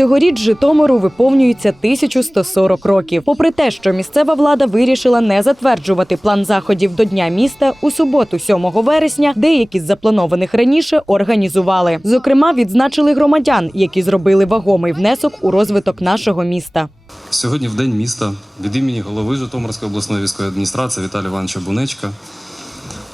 Цьогоріч Житомиру виповнюється 1140 років. Попри те, що місцева влада вирішила не затверджувати план заходів до Дня міста, у суботу, 7 вересня, деякі з запланованих раніше організували. Зокрема, відзначили громадян, які зробили вагомий внесок у розвиток нашого міста. Сьогодні в день міста від імені голови Житомирської обласної військової адміністрації Віталія Івановича Бунечка,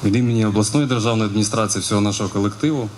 від імені обласної державної адміністрації всього нашого колективу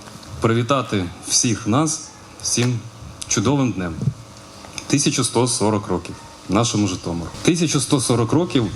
привітати всіх нас цим чудовим днем. 1140 років нашому Житомиру. 1140 років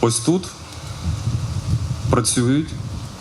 ось тут працюють,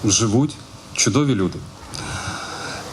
живуть чудові люди.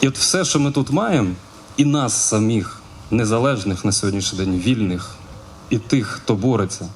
І от все, що ми тут маємо, і нас самих, незалежних на сьогоднішній день, вільних, і тих, хто бореться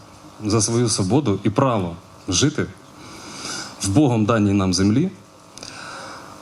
за свою свободу і право жити в Богом даній нам землі,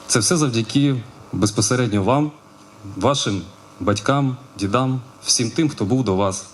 це все завдяки безпосередньо вам, вашим батькам, дідам, всім тим, хто був до вас,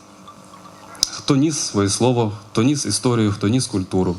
хто ніс своє слово, хто ніс історію, хто ніс культуру,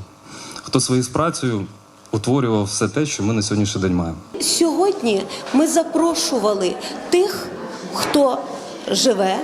хто своєю працею утворював все те, що ми на сьогоднішній день маємо. Сьогодні ми запрошували тих, хто живе,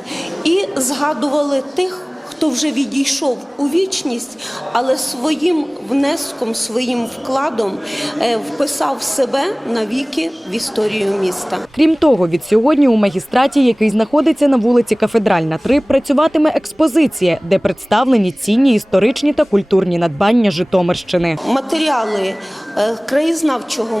і згадували тих, хто вже відійшов у вічність, але своїм внеском, своїм вкладом е, вписав себе навіки в історію міста. Крім того, від сьогодні у магістраті, який знаходиться на вулиці Кафедральна, 3, працюватиме експозиція, де представлені цінні історичні та культурні надбання Житомирщини. Матеріали е, краєзнавчого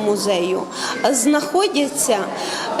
музею знаходяться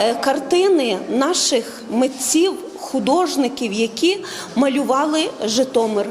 е, картини наших митців. Художників, які малювали Житомир.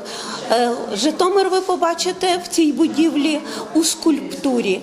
Е, Житомир ви побачите в цій будівлі у скульптурі.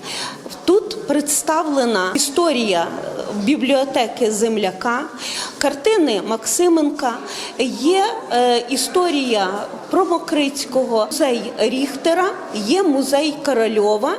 Тут представлена історія бібліотеки земляка, картини Максименка, є е, історія про Мокрицького, музей Ріхтера, є музей Корольова,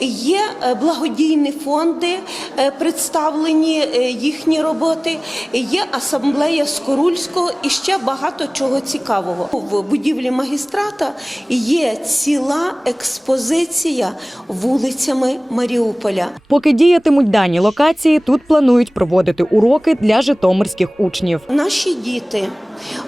є е, благодійні фонди, е, представлені е, їхні роботи, є асамблея Скорульського і ще багато чого цікавого. В будівлі магістрата є ціла експозиція вулицями Маріуполя. Поки діятимуть дані локації, тут планують проводити уроки для житомирських учнів. Наші діти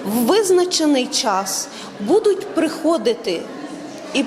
в визначений час будуть приходити і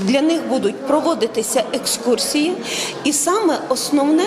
для них будуть проводитися екскурсії, і саме основне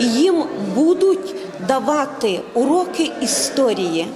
їм будуть давати уроки історії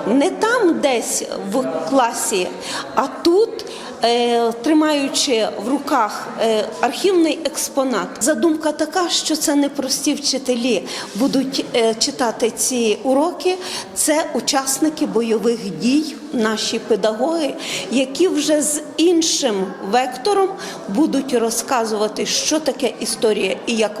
не там, десь в класі, а тут. е, Тримаючи в руках е, архівний експонат, задумка така, що це не прості вчителі будуть е, читати ці уроки. Це учасники бойових дій, наші педагоги, які вже з іншим вектором будуть розказувати, що таке історія і як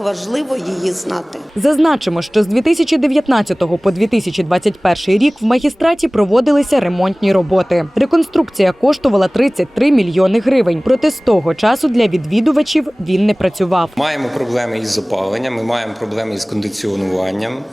важливо її знати. Зазначимо, що з 2019 по 2021 рік в магістраті проводилися ремонтні роботи. Реконструкція коштувала 33 мільйони гривень. Проте з того часу для відвідувачів він не працював. Маємо проблеми із опаленням, ми маємо проблеми із кондиціонуванням.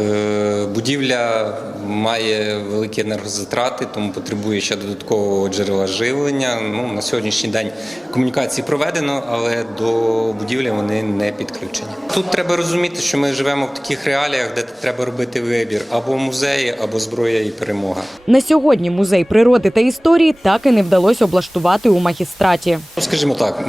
Е, Будівля має великі енергозатрати, тому потребує ще додаткового джерела живлення. Ну, на сьогоднішній день комунікації проведено, але до будівлі вони не підключені. Тут треба розуміти, що ми живемо в таких реаліях, де треба робити вибір або музеї, або зброя і перемога. На сьогодні музей природи та історії так і не вдалося облаштувати у магістраті. Ну, Скажімо так,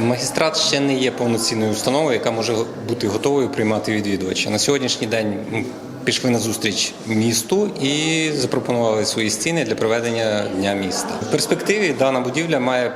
магістрат ще не є повноцінною установою, яка може бути готовою приймати відвідувача. На сьогоднішній день ну, пішли на зустріч місту і запропонували свої стіни для проведення дня міста. В перспективі дана будівля має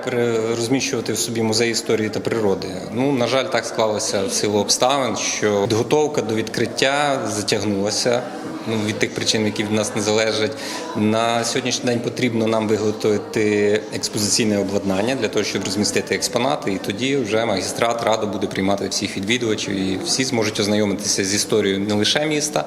розміщувати в собі музей історії та природи. Ну на жаль, так склалося в силу обставин, що підготовка до відкриття затягнулася. Ну, від тих причин, які від нас не залежать, на сьогоднішній день потрібно нам виготовити експозиційне обладнання для того, щоб розмістити експонати, і тоді вже магістрат радо буде приймати всіх відвідувачів, і всі зможуть ознайомитися з історією не лише міста,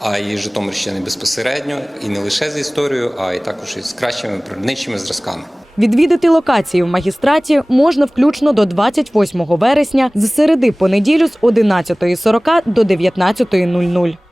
а й Житомирщини безпосередньо, і не лише з історією, а й також із кращими природничими зразками. Відвідати локації в магістраті можна включно до 28 вересня з середи по неділю з 11.40 до 19.00.